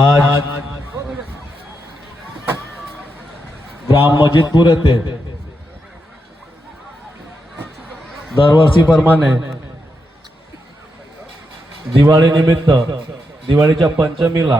आज ग्राम मजिदपूर येथे दरवर्षीप्रमाणे दिवाळी निमित्त दिवाळीच्या पंचमीला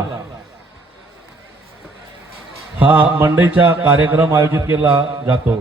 हा मंडईचा कार्यक्रम आयोजित केला जातो.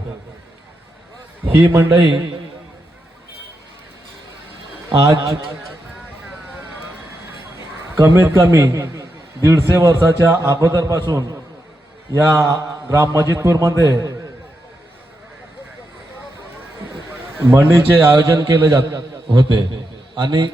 ही मंडई आज कमीत कमी दीडशे वर्षाच्या अगोदरपासून या ग्राम मजिदपूरमध्ये मंडईचे आयोजन केले जात होते आणि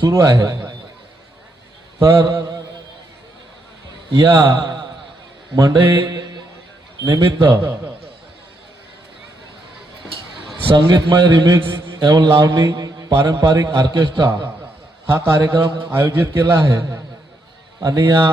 सुरू आहे. तर या मंडई निमित्त संगीतमय रिमिक्स एवं लावणी पारंपरिक ऑर्केस्ट्रा हा कार्यक्रम आयोजित केला आहे. आणि या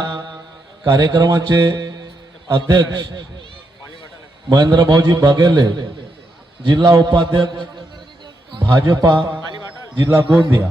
कार्यक्रमाचे अध्यक्ष महेंद्र भाऊजी बघेले जिल्हा उपाध्यक्ष भाजपा जिल्हा गोंदिया.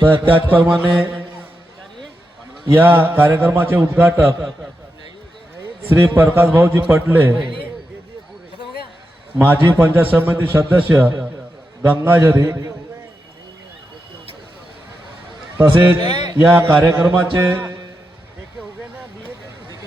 तर त्याचप्रमाणे या कार्यक्रमाचे उद्घाटक श्री प्रकाश भाऊजी पटले माजी पंचायत समिती सदस्य गंगाझरी तसेच या कार्यक्रमाचे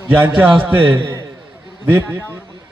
ज्यांच्या हस्ते दीप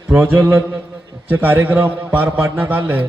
प्रज्वलनचे कार्यक्रम पार पाडण्यात आले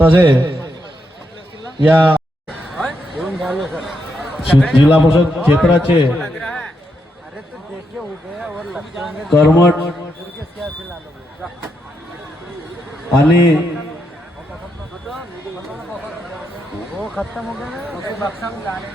तसे या जिल्हा परिषद क्षेत्राचे कर्मठ आणि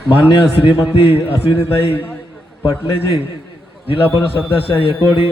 मान्य श्रीमती अश्विनीताई पटलेजी जिल्हा परिषद सदस्य एकोडी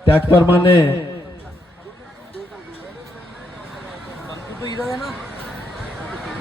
त्याचप्रमाणे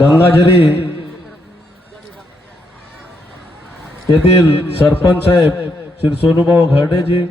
गंगाझरी तेथील सरपंच साहेब श्री सोनूभाऊ घरडेजी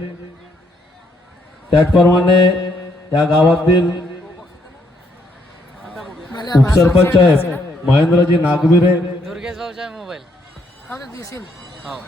त्याचप्रमाणे या गावातील उपसरपंच साहेब महेंद्रजी नागविरे दुर्गेश भाऊचा मोबाईल. हो.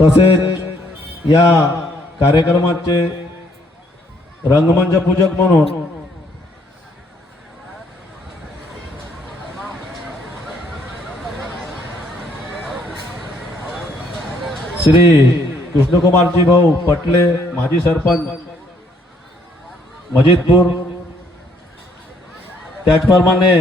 तसेच या कार्यक्रमाचे रंगमंच पूजक म्हणून श्री कृष्णकुमारजी भाऊ पटले माजी सरपंच मजिदपूर. त्याचप्रमाणे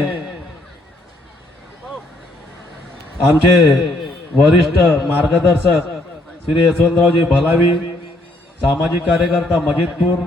आमचे वरिष्ठ मार्गदर्शक श्री यशवंतरावजी भलावी सामाजिक कार्यकर्ता मजिदपूर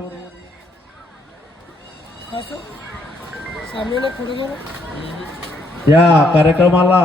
या कार्यक्रमाला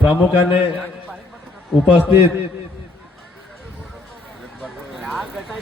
प्रामुख्याने उपस्थित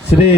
श्री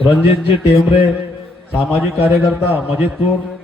रणजितजी टेमरे सामाजिक कार्यकर्ता मजिदपूर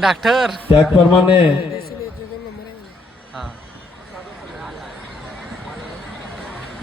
डॉक्टर. त्याचप्रमाणे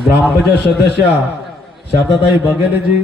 ग्रामपंचायत सदस्या शारदाताई बघेलेजी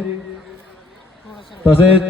तसेच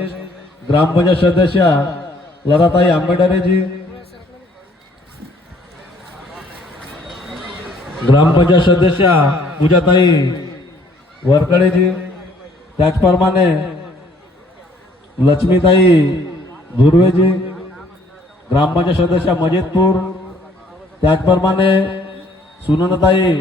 ग्रामपंचायत सदस्या लताताई आंबेडकरजी ग्रामपंचायत सदस्या पूजाताई वरकडेजी त्याचप्रमाणे लक्ष्मीताई धुर्वेजी ग्रामपंचायत सदस्या मजिदपूर त्याचप्रमाणे सुनंदताई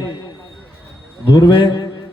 धुर्वे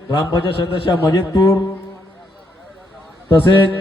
ग्रामपंचायत सदस्या मजिदपूर तसेच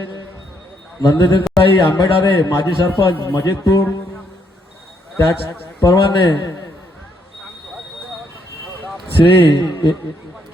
नंदिनीताई आंबेडारे माजी सरपंच मजिदपूर त्याचप्रमाणे श्री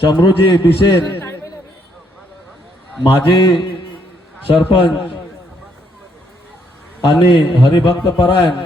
चमरूजी बिशेन माजी सरपंच आणि हरिभक्त परायण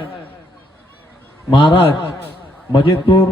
महाराज मजिदपूर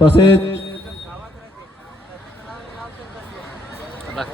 तसेच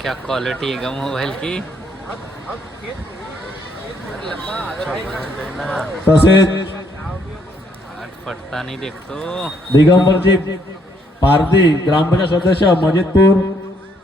क्या क्वालिटी है मोबाइल की. तसेच देखतो. दिगंबरजी पारधी ग्रामपंचायत सदस्य मजिदपूर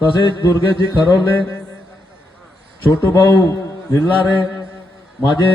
तसेच दुर्गेशजी खरवले छोटू भाऊ लिल्लारे माझे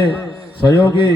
सहयोगी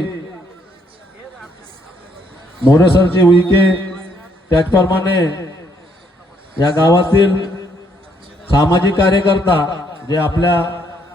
मोरेसरचे उईके त्याचप्रमाणे या गावातील सामाजिक कार्यकर्ता जे आपल्या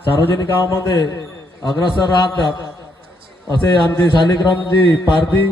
सार्वजनिक गावामध्ये अग्रसर राहतात असे आमचे शालिग्रामजी पारधी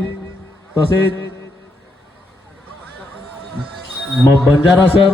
तसेच बंजारा सर